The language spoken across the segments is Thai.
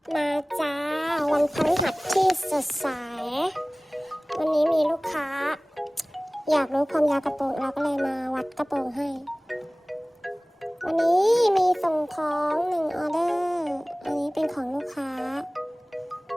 มาจ้า วันพฤหัสที่สดใส วันนี้มีลูกค้า อยากรู้ความยาวกระโปรงเราก็เลยมาวัดกระโปรงให้ วันนี้มีส่งของหนึ่งออเดอร์ อันนี้เป็นของลูกค้า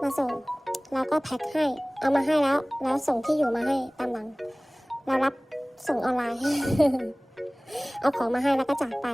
มาส่งเราก็แพ็คให้ เอามาให้แล้ว แล้วส่งที่อยู่มาให้ตามหลัง เรารับส่งออนไลน์ เอาของมาให้แล้วก็จากไป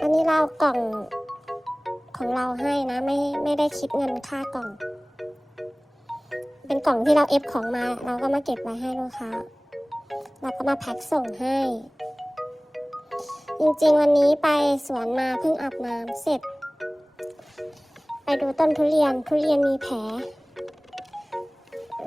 อันนี้เรากล่อง ของเราให้นะ ไม่ไม่ได้คิดเงินค่ากล่อง เป็นกล่องที่เราเอฟของมา เราก็มาเก็บไว้ให้ลูกค้าเราก็มาแพ็คส่งให้ จริงๆวันนี้ไปสวนมาเพิ่งอาบน้ำเสร็จ ไปดูต้นทุเรียนทุเรียนมีแผล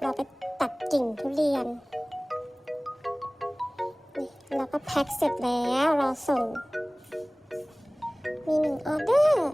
เราไปตัดกิ่งทุเรียนเราก็แพ็คเสร็จแล้วเราส่ง มีหนึ่งออเดอร์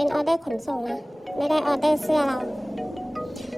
เป็นออเดอร์ขนส่งนะ ไม่ได้ออเดอร์เสื้อเรา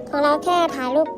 ของเราแค่ถ่ายรูป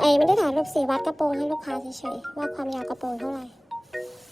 ไอ้ไม่ได้ถ่ายรูปสีวัดกระโปรงให้ลูกค้าเฉยๆว่าความยาวกระโปรงเท่าไหร่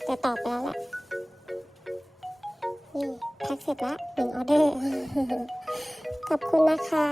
แต่ตอบไปแล้วแหละ นี่แพ็คเสร็จละหนึ่งออเดอร์ ขอบคุณนะคะ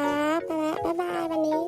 ไปแล้วบ๊ายบายวันนี้